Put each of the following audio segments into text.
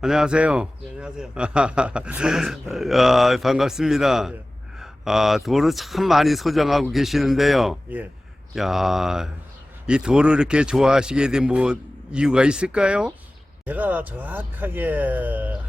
안녕하세요. 네, 안녕하세요. 반갑습니다. 아, 반갑습니다. 예. 아, 돌을 참 많이 소장하고 계시는데요. 예. 야, 이 돌을 이렇게 좋아하시게 된 뭐 이유가 있을까요? 제가 정확하게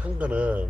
한 거는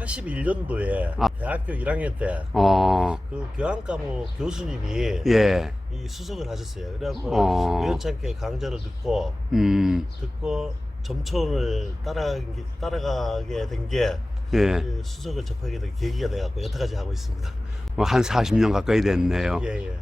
81년도에 아. 대학교 1학년 때 그 어, 교환 과목 교수님이 예, 이 수석을 하셨어요. 그래갖고 어. 우연찮게 강좌를 듣고 음, 듣고 점촌을 따라가게, 따라가게 된 게 예, 그 수석을 접하게 된 계기가 돼갖고 여태까지 하고 있습니다. 뭐 한 40년 가까이 됐네요. 예, 예.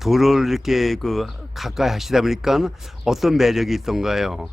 돌을 이렇게 그 가까이 하시다 보니까 어떤 매력이 있던가요?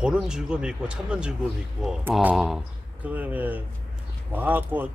보는 즐거움이 있고 찾는 즐거움이 있고 어, 그다음에 와갖고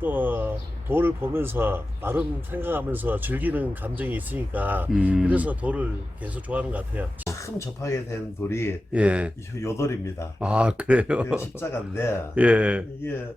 또 돌을 보면서 나름 생각하면서 즐기는 감정이 있으니까 음. 그래서 돌을 계속 좋아하는 것 같아요. 처음 접하게 된 돌이 예. 요- 요 돌입니다. 아, 그래요? 십자가인데 예. 이게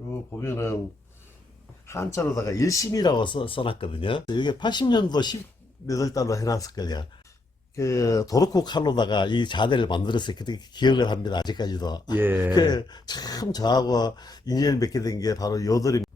요 보면은 한자로다가 일심이라고 써, 써놨거든요. 이게 80년도 10몇 달로 해놨었거든요. 그 도르코 칼로다가 이 자대를 만들었어요. 그때 기억을 합니다. 아직까지도. 예. 그 참 저하고 인연을 맺게 된 게 바로 요들입니다.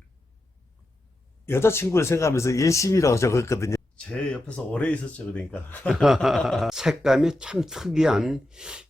여자친구를 생각하면서 일심이라고 적었거든요. 제 옆에서 오래 있었죠, 그러니까. 색감이 참 특이한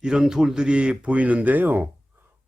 이런 돌들이 보이는데요.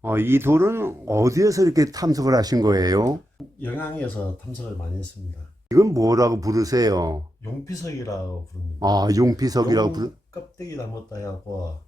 어, 이 돌은 어디에서 이렇게 탐색을 하신 거예요? 영양에서 탐색을 많이 했습니다. 이건 뭐라고 부르세요? 용피석이라고 부릅니다. 아, 용피석이라고 용 부르, 껍데기 닮았다 해갖고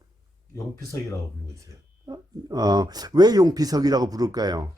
용피석이라고 부르고 있어요. 어, 왜 용피석이라고 부를까요?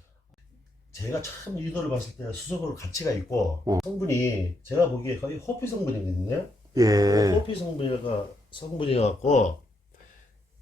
제가 참 이도를 봤을 때 수석으로 가치가 있고 어. 성분이 제가 보기에 거의 호피 성분이거든요. 예. 호피 성분이가 성분이 갖고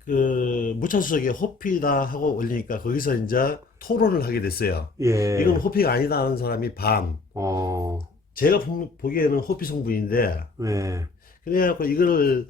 그 무차수석에 호피다 하고 올리니까 거기서 이제 토론을 하게 됐어요. 예. 이건 호피가 아니다 하는 사람이 반. 어, 제가 보- 보기에는 호피 성분인데 예. 그래갖고 이거를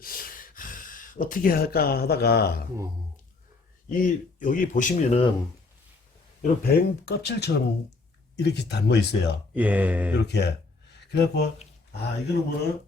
하, 어떻게 할까 하다가 어, 이 여기 보시면은 이런 뱀 껍질처럼 이렇게 닮아 있어요. 예. 이렇게. 그래갖고 아 이거는 뭐는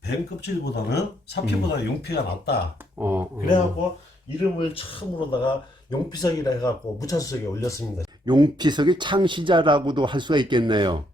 뱀 껍질보다는 사피보다 용피가 낫다. 어, 어. 그래갖고 이름을 처음으로다가 용피석이라 해갖고 무차수석에 올렸습니다. 용피석의 창시자라고도 할 수가 있겠네요.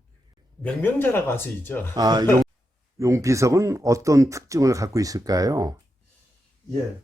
명명자라고 할 수 있죠. 아, 용, 용피석은 어떤 특징을 갖고 있을까요? 예.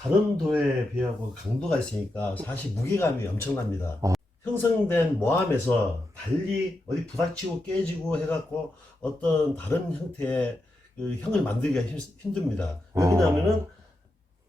다른 도에 비하고 강도가 있으니까 사실 무게감이 엄청납니다. 어. 형성된 모함에서 달리 어디 부닥치고 깨지고 해갖고 어떤 다른 형태의 그 형을 만들기가 힘, 힘듭니다. 어. 왜냐하면은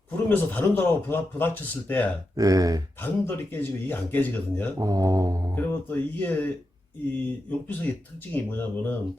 구르면서 다른 돌하고 부닥, 부닥쳤을 때 예. 다른 돌이 깨지고 이게 안 깨지거든요. 어, 그리고 또 이게 이 용피석의 특징이 뭐냐면은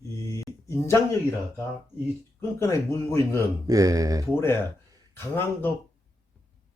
이 인장력이랄까 이 끈끈하게 물고 있는 예. 돌에 강한 것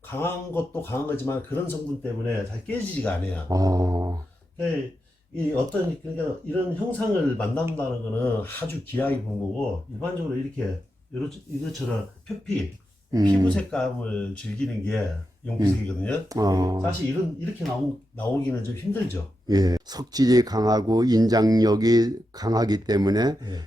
강한 것도 강한 거지만 그런 성분 때문에 잘 깨지지가 않아요. 어, 그이 어떤 그러니까 이런 형상을 만난다는 거는 아주 귀하게 본 거고 일반적으로 이렇게 이렇- 이것처럼 표피 음. 피부 색감을 즐기는 게 용피색이거든요. 어. 사실 이런 이렇게 나오, 나오기는 좀 힘들죠. 예. 석질이 강하고 인장력이 강하기 때문에 예.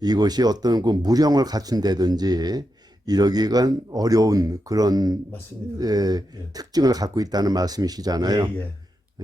이것이 어떤 그 무령을 갖춘다든지 이러기가 어려운 그런. 예, 예. 특징을 갖고 있다는 말씀이시잖아요. 예, 예.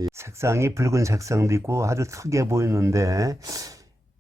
이 색상이 붉은 색상도 있고 아주 특이해 보이는데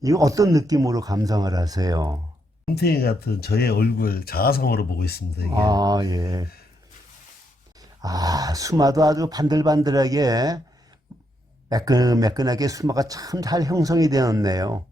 이거 어떤 느낌으로 감상을 하세요? 곰탱이 같은 저의 얼굴 자아성으로 보고 있습니다. 이게. 아, 예. 아, 수마도 아주 반들반들하게 매끈매끈하게 수마가 참 잘 형성이 되었네요.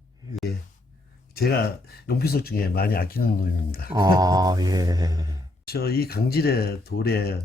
제가 용피석 중에 많이 아끼는 놈입니다. 아, 예. 저 이 강질의 돌에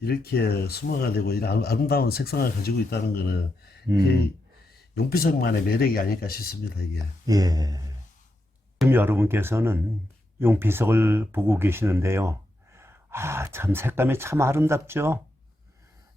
이렇게 수마가 되고 이런 아름다운 색상을 가지고 있다는 거는 음. 그 용피석만의 매력이 아닐까 싶습니다. 이게. 예. 지금 여러분께서는 용피석을 보고 계시는데요. 아, 참 색감이 참 아름답죠?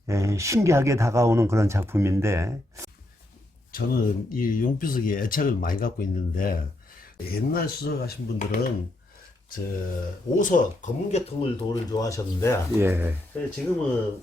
예, 신기하게 다가오는 그런 작품인데, 저는 이 용피석에 애착을 많이 갖고 있는데 옛날 수석하신 분들은 저 오석 검은 계통을 돌을 좋아하셨는데 예. 근데 지금은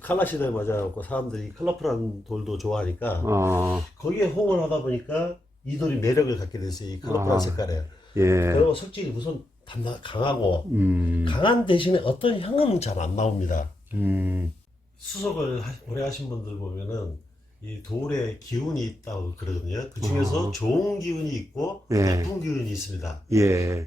칼라 시대에 맞아갖고 사람들이 컬러풀한 돌도 좋아하니까 어, 거기에 호응을 하다 보니까 이 돌이 매력을 갖게 됐어요. 이 컬러풀한 아. 색깔에. 예. 그리고 석질이 우선 단단, 강하고 음, 강한 대신에 어떤 향은 잘 안 나옵니다. 음, 수석을 하- 오래 하신 분들 보면은 이 돌에 기운이 있다고 그러거든요. 그 중에서 어. 좋은 기운이 있고 예. 나쁜 기운이 있습니다. 예.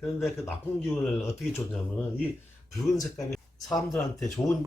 그런데 그 나쁜 기운을 어떻게 줬냐면은 이 붉은 색감이 사람들한테 좋은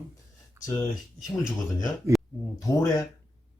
저 힘을 주거든요. 음, 돌에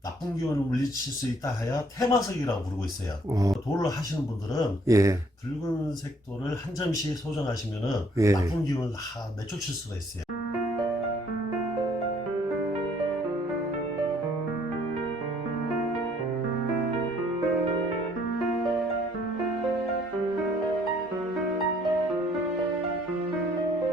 나쁜 기운을 물리칠 수 있다 하여 테마석이라고 부르고 있어요. 어, 돌을 하시는 분들은 예. 붉은색 돌을 한 점씩 소장하시면은 예. 나쁜 기운을 다 내쫓을 수가 있어요.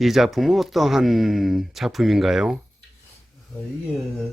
이 작품은 어떠한 작품인가요? 어, 이게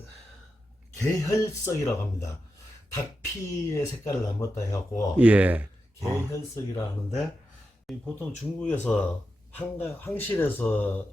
개혈석이라고 합니다. 닭피의 색깔을 담았다 해갖고 예. 개혈석이라 하는데 이 보통 중국에서 황, 황실에서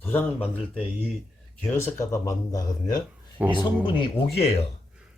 도장을 만들 때이 개혈석 갖다 만든다 하거든요. 어. 이 성분이 옥이에요.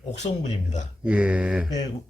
옥성분입니다. 예. 예,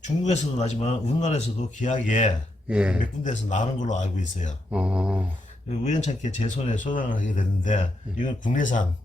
중국에서도 나지만 우리나라에서도 귀하게 예. 몇 군데에서 나는 걸로 알고 있어요. 어. 우연찮게 제 손에 소장을 하게 됐는데 이건 국내산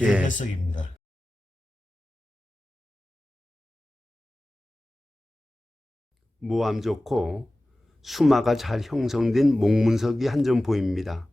예. 개혈석입니다. 모암 좋고 수마가 잘 형성된 목문석이 한 점 보입니다.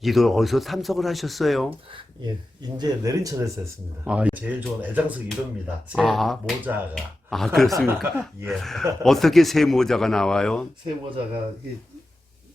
이돌 어디서 탐석을 하셨어요? 예, 인제 내린천에서 했습니다. 아, 제일 좋은 애장석 이름입니다. 새 아. 모자가 아, 그렇습니까? 예, 어떻게 새 모자가 나와요? 새 모자가 이,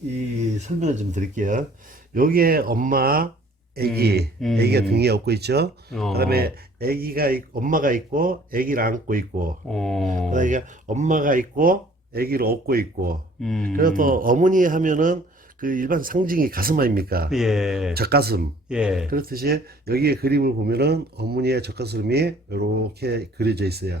이 설명을 좀 드릴게요. 요게 엄마, 아기, 음, 음. 아기가 등에 업고 있죠. 어. 그다음에 아기가 있- 엄마가 있고 아기를 안고 있고, 어. 그다음에 이게 엄마가 있고 아기를 업고 있고. 음. 그리고 또 어머니 하면은 그 일반 상징이 가슴 아닙니까? 예. 젖가슴. 예. 그렇듯이 여기에 그림을 보면은 어머니의 젖가슴이 이렇게 그려져 있어요.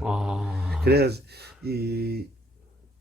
아. 그래야 이,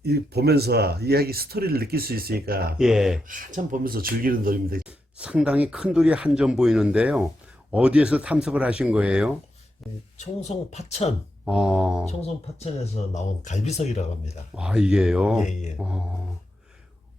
이 보면서 이야기 스토리를 느낄 수 있으니까 예. 한참 보면서 즐기는 돌입니다. 상당히 큰 돌이 한 점 보이는데요. 어디에서 탐석을 하신 거예요? 청송 파천, 어. 청송 파천에서 나온 갈비석이라고 합니다. 아, 이게요? 예, 예. 어.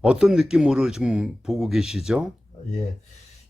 어떤 느낌으로 좀 보고 계시죠? 예,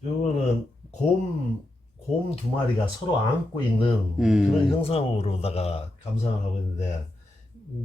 요거는 곰, 곰 두 마리가 서로 안고 있는 음. 그런 형상으로다가 감상을 하고 있는데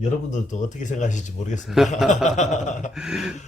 여러분들도 어떻게 생각하실지 모르겠습니다.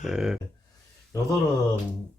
예. 요거는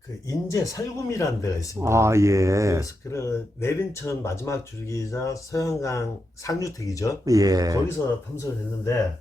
그 인제 살구미라는 데가 있습니다. 아, 예. 그래서 그 내린천 마지막 줄기자 서양강 상류택이죠. 예. 거기서 탐색을 했는데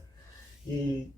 이,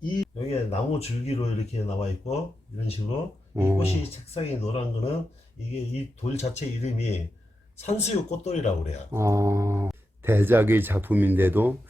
이 여기에 나무 줄기로 이렇게 나와 있고 이런 식으로 이 오. 꽃이 색상이 노란 거는 이게 이 돌 자체 이름이 산수유 꽃돌이라고 그래요. 어, 대작의 작품인데도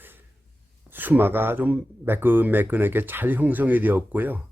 수마가 좀 매끈매끈하게 잘 형성이 되었고요.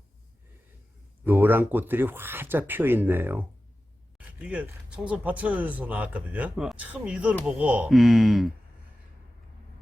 노란 꽃들이 활짝 피어 있네요. 이게 청송 파천에서 나왔거든요. 처음 이 돌을 보고 음,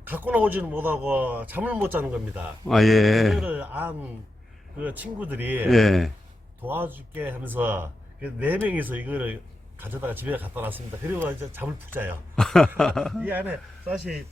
갖고 나오지는 못하고 잠을 못 자는 겁니다. 아, 예. 이거를 안그 친구들이 예. 도와줄게 하면서 그네 명이서 이거를 가져다가 집에 갖다 놨습니다. 그리고 이제 잠을 푹 자요. 이 안에 사실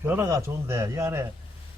변화가 좋은데 이 안에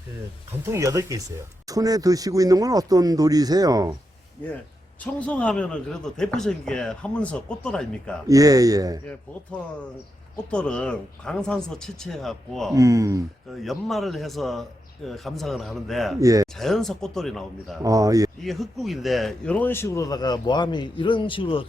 그 간통이 8개 있어요. 손에 드시고 있는 건 어떤 돌이세요? 예. 청송하면은 그래도 대표적인 게 하문서 꽃돌 아닙니까? 예, 예. 예, 보통 꽃돌은 광산소 채취해갖고 음, 그 연말을 해서 그 감상을 하는데 예. 자연석 꽃돌이 나옵니다. 아, 예. 이게 흙국인데 이런 식으로다가 모함이 이런 식으로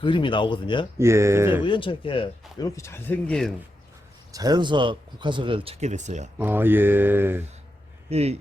그림이 나오거든요. 근데 예. 우연찮게 이렇게 잘생긴 자연석 국화석을 찾게 됐어요. 아, 예. 이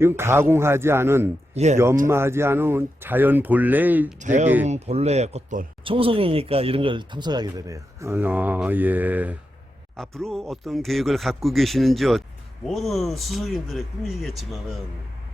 이건 가공하지 않은, 예, 연마하지 않은 자연 본래 자연 본래의 꽃돌. 청송이니까 이런 걸 탐색하게 되네요. 아, 예. 앞으로 어떤 계획을 갖고 계시는지요? 모든 수석인들의 꿈이겠지만은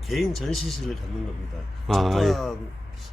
개인 전시실을 갖는 겁니다. 아, 저 또한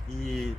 이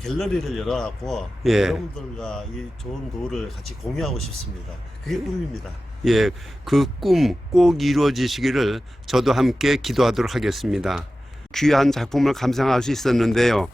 갤러리를 열어갖고 예. 여러분들과 이 좋은 도를 같이 공유하고 싶습니다. 그게 꿈입니다. 예, 그 꿈 꼭 이루어지시기를 저도 함께 기도하도록 하겠습니다. 귀한 작품을 감상할 수 있었는데요.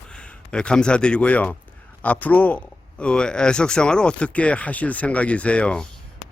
예, 감사드리고요. 앞으로 어, 애석 생활을 어떻게 하실 생각이세요?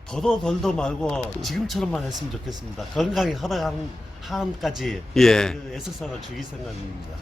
더도 덜도 말고 지금처럼만 했으면 좋겠습니다. 건강히 허락하는 한까지 예. 그 애석상을 죽일 생각입니다.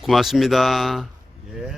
고맙습니다. 예.